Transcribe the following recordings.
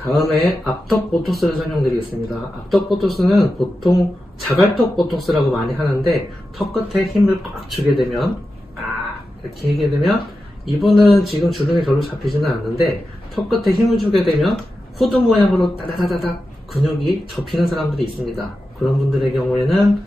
다음에 앞턱 보토스를 설명드리겠습니다. 앞턱 보토스는 보통 자갈턱 보토스라고 많이 하는데 턱 끝에 힘을 꽉 주게 되면 아 이렇게 하게 되면 이분은 지금 주름이 별로 잡히지는 않는데 턱 끝에 힘을 주게 되면 호두 모양으로 따다다다닥 근육이 접히는 사람들이 있습니다. 그런 분들의 경우에는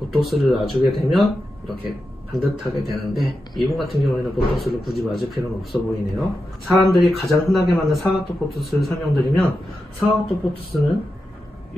보톡스를 놔주게 되면 이렇게 반듯하게 되는데 이분 같은 경우에는 보톡스를 굳이 맞을 필요는 없어 보이네요. 사람들이 가장 흔하게 맞는 사각도 보톡스를 설명드리면 사각도 보톡스는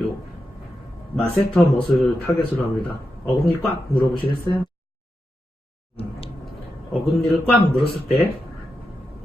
요 마세터 머슬을 타겟으로 합니다. 어금니 꽉 물어보시겠어요? 음, 어금니를 꽉 물었을 때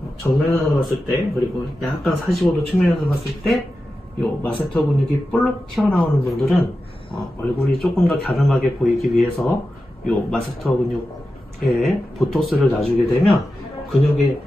어, 정면에서 봤을 때 그리고 약간 45도 측면에서 봤을 때요 마세터 근육이 볼록 튀어나오는 분들은 어, 얼굴이 조금 더 갸름하게 보이기 위해서 요 마세터 근육에 보토스를 놔주게 되면 근육의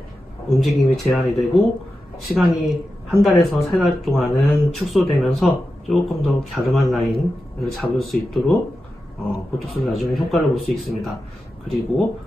움직임이 제한이 되고 시간이 한 달에서 세 달 동안은 축소되면서 조금 더 갸름한 라인을 잡을 수 있도록 어, 보톡스를 놔주면 효과를 볼 수 있습니다. 그리고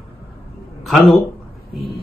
간혹 이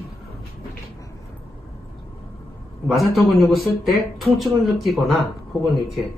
마세터 근육을 쓸 때 통증을 느끼거나 혹은 이렇게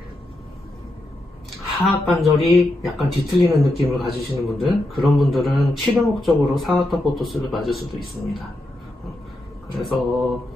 하악 관절이 약간 뒤틀리는 느낌을 가지시는 분들 그런 분들은 치료 목적으로 보토스를 맞을 수도 있습니다. 어, 그래서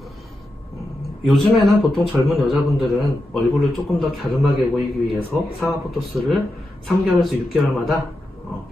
음, 요즘에는 보통 젊은 여자분들은 얼굴을 조금 더 갸름하게 보이기 위해서 사각 보토스를 3개월에서 6개월마다 어,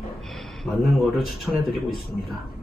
맞는 거를 추천해 드리고 있습니다.